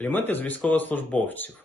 Аліменти з військовослужбовців.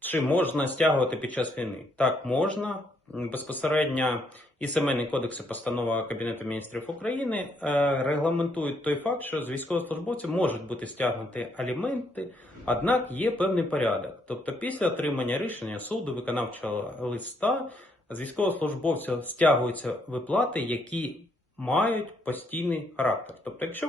Чи можна стягувати під час війни? Так, можна. Безпосередньо і Сімейний кодекс і постанова Кабінету міністрів України е, регламентують той факт, що з військовослужбовців можуть бути стягнуті аліменти, однак є певний порядок. Тобто, після отримання рішення суду виконавчого листа з військовослужбовців стягуються виплати, які мають постійний характер. Тобто, якщо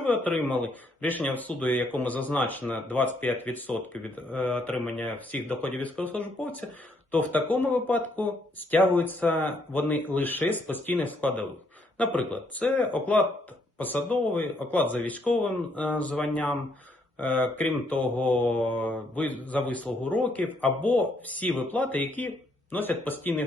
ви отримали рішення суду, якому зазначено 25% від е, отримання всіх доходів військовослужбовця, то в такому випадку стягуються вони лише з постійних складових. Наприклад, це оклад посадовий, оклад за військовим е, званням, е, крім того, за вислугу років, або всі виплати, які носять постійний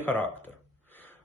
характер.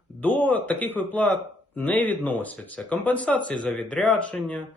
До таких виплат не відносяться компенсації за відрядження,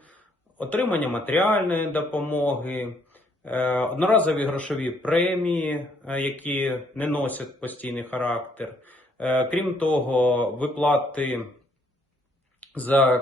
отримання матеріальної допомоги, е, одноразові грошові премії, е, які не носять постійний характер. Е, Крім того, виплати за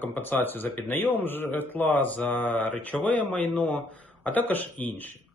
компенсацію за піднайом житла, за речове майно, а також інші.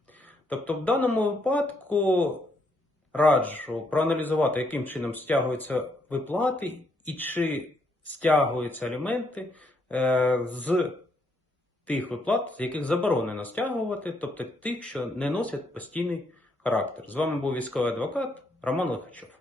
Тобто, в даному випадку раджу проаналізувати, яким чином стягуються виплати і чи стягуються аліменти е, з тих виплат, з яких заборонено стягувати, тобто тих, що не носять постійний характер. З вами був військовий адвокат Роман Лихачов.